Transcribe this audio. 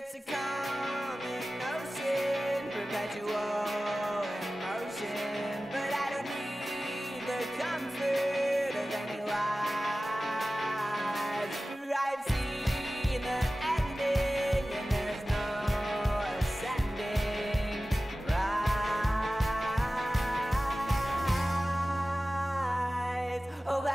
it's a car.